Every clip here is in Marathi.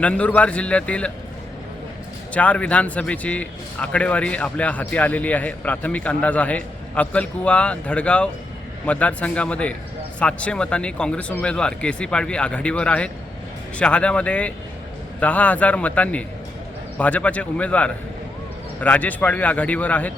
नंदुरबार जिल्ह्यातील चार विधानसभेची आकडेवारी आपल्या हाती आलेली आहे. प्राथमिक अंदाज आहे. अक्कलकुवा धडगाव मतदारसंघामध्ये सातशे मतांनी काँग्रेस उमेदवार के सी पाडवी आघाडीवर आहेत. शहाद्यामध्ये दहा हजार मतांनी भाजपाचे उमेदवार राजेश पाडवी आघाडीवर आहेत.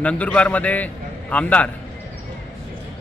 नंदुरबारमध्ये आमदार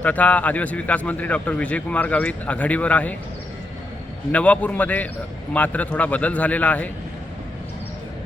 तथा आदिवासी विकास मंत्री डॉक्टर विजयकुमार गावित आघाडीवर आहे. नवापूरमध्ये मात्र थोडा बदल झालेला आहे.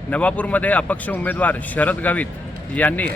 नवापूरमध्ये अपक्ष उमेदवार शरद गावित यांनी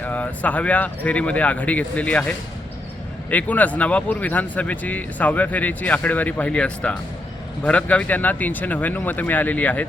सहाव्या फेरीमध्ये आघाडी घेतलेली आहे. एकूणच नवापूर विधानसभेची सहाव्या फेरीची आकडेवारी पाहिली असता भरत गावित यांना तीनशे नव्याण्णव मतं मिळालेली आहेत.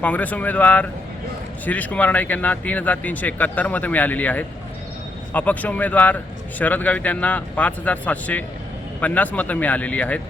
काँग्रेस उमेदवार शिरीष कुमार नाईक यांना तीन हजार तीनशे एकाहत्तर मतं मिळालेली आहेत. अपक्ष उमेदवार शरद गावित यांना पाच हजार सातशे पन्नास मतं मिळालेली आहेत.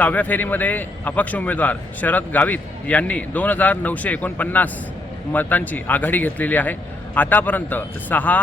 सहाव्या फेरीमध्ये अपक्ष उमेदवार शरद गावित यांनी दोन हजार नऊशे एकोणपन्नास मतांची आघाडी घेतलेली आहे. आतापर्यंत सहा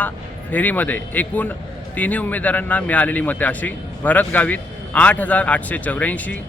फेरीमध्ये एकूण तिन्ही उमेदवारांना मिळालेली मते अशी. भरत गावित आठ हजार आठशे चौऱ्याऐंशी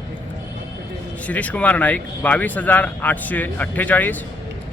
शिरीष कुमार नाईक बावीस हजार आठशे अठ्ठेचाळीस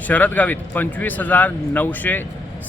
शरद गावित पंचवीस हजार नऊशे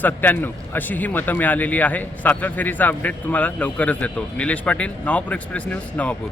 सत्त्याण्णव अशी ही मतं मिळालेली आहे. सातव्या फेरीचा अपडेट तुम्हाला लवकरच देतो. Nilesh Patil Navapur express news Navapur.